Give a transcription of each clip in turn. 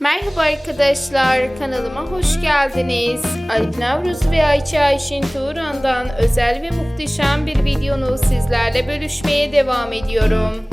Merhaba arkadaşlar, kanalıma hoş geldiniz. Alp Navruz ve Ayça Ayşin Turan'dan özel ve muhteşem bir videonu sizlerle bölüşmeye devam ediyorum.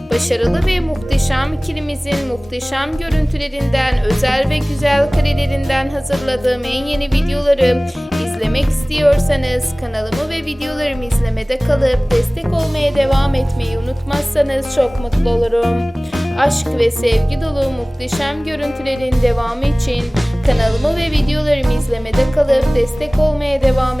Başarılı ve muhteşem ikilimizin muhteşem görüntülerinden, özel ve güzel karelerinden hazırladığım en yeni videoları izlemek istiyorsanız kanalımı ve videolarımı izlemede kalıp destek olmaya devam etmeyi unutmazsanız çok mutlu olurum. Aşk ve sevgi dolu muhteşem görüntülerin devamı için kanalımı ve videolarımı izlemede kalıp destek olmaya devam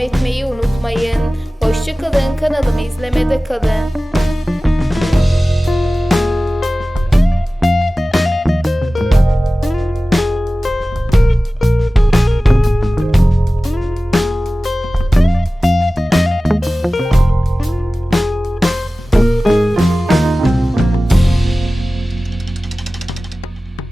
etmeyi unutmayın. Hoşçakalın kanalımı izlemede kalın.